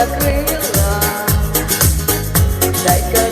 закрила, дай-ка